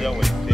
deal.